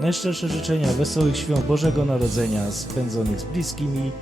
Najszczersze życzenia wesołych świąt Bożego Narodzenia spędzonych z bliskimi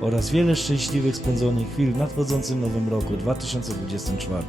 oraz wiele szczęśliwych spędzonych chwil w nadchodzącym nowym roku 2024.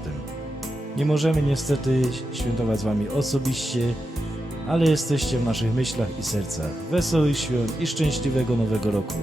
Nie możemy niestety świętować z Wami osobiście, ale jesteście w naszych myślach i sercach. Wesołych świąt i szczęśliwego nowego roku.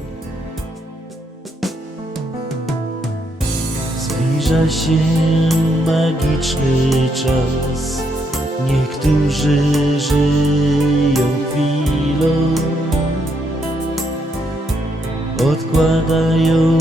Zbliża się magiczny czas. Niektórzy żyją chwilą, odkładają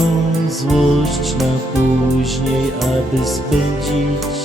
złość na później, aby spędzić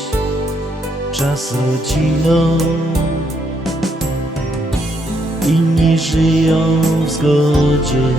czas rodziną. Inni żyją w zgodzie,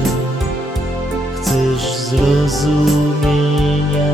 chcesz zrozumienia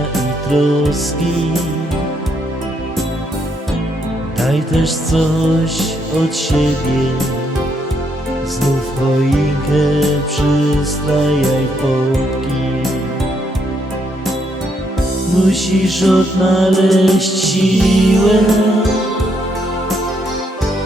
i troski. Daj też coś od siebie, znów choinkę przystrajaj pompki. Musisz odnaleźć siłę,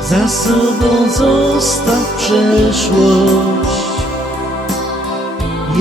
za sobą zostaw przeszłość.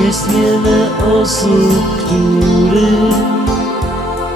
Jest wiele osób, którym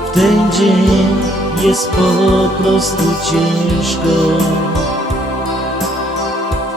w ten dzień jest po prostu ciężko.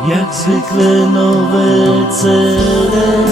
Jak zwykle nowe cele,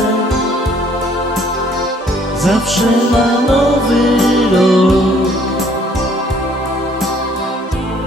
zawsze na nowy rok.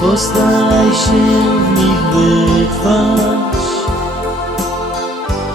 Postaraj się w nich wytrwać.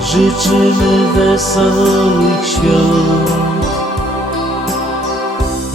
Życzymy wesołych świąt.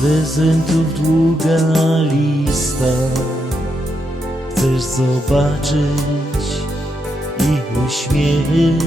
Prezentów długa lista. Chcesz zobaczyć ich uśmiechy,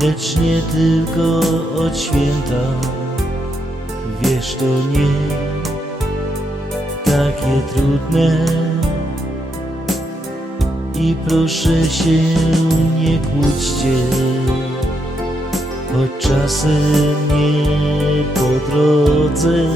lecz nie tylko od święta. Wiesz, to nie takie trudne i proszę się nie kłóćcie, choć czasem nie po drodze.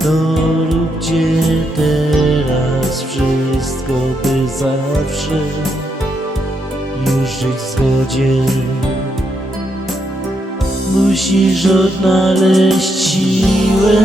To róbcie teraz wszystko, by zawsze już żyć w zgodzie. Musisz odnaleźć siłę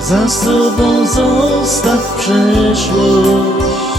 Za sobą zostaw przeszłość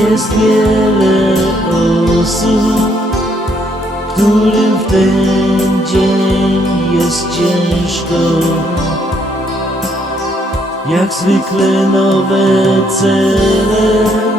Jest wiele osób Którym w ten dzień jest ciężko Jak zwykle nowe cele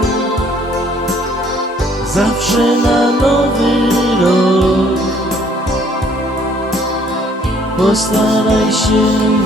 zawsze na nowy rok. Postaraj się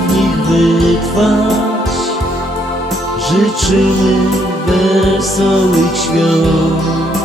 w nich wytrwać. Życzymy wesołych świąt.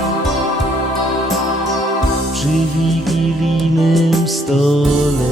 Przy wigilijnym stole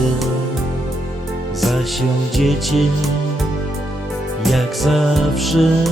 zasiądziecie jak zawsze.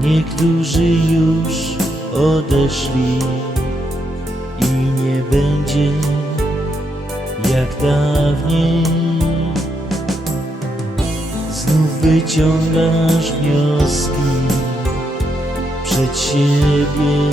Niektórzy już odeszli i nie będzie jak dawniej. Znów wyciągasz wnioski przed siebie,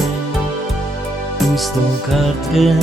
pustą kartkę.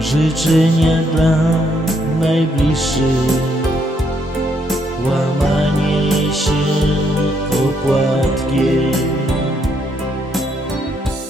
Życzenia dla najbliższych łamanie się opłatkiem.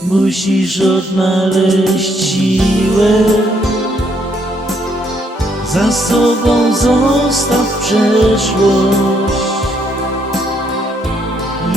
Musisz odnaleźć siłę, za sobą zostaw przeszłość.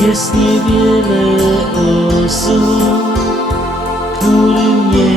Jest niewiele osób, którym nie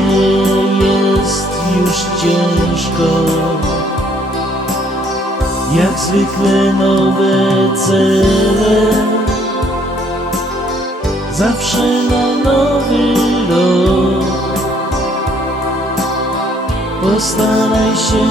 jest już ciężko. Jak zwykle nowe cele Zawsze na nowy Postaraj się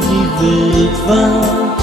w wytrwać.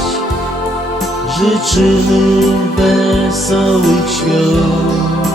Życzymy wesołych świąt.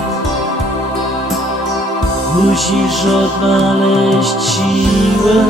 Musisz odnaleźć siłę.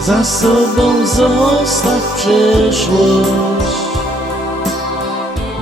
Za sobą zostaw przeszłość.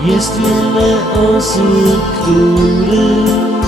Jest wiele osób, którym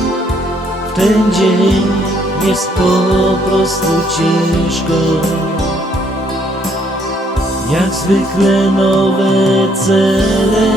w ten dzień jest po prostu ciężko. Jak zwykle nowe cele.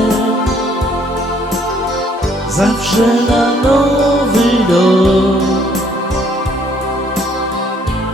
Zawsze na nowy rok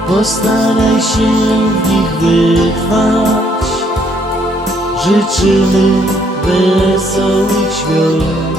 Postaraj się w nich wytrwać. Życzymy wesołych świąt.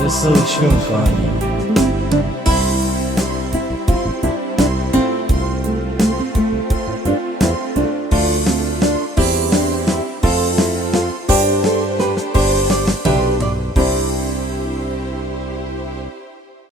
Wesołych świąt Pani